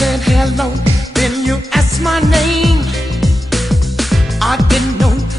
said hello, then you asked my name. I didn't know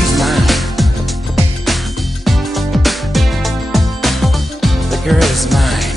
she's mine. The girl is mine.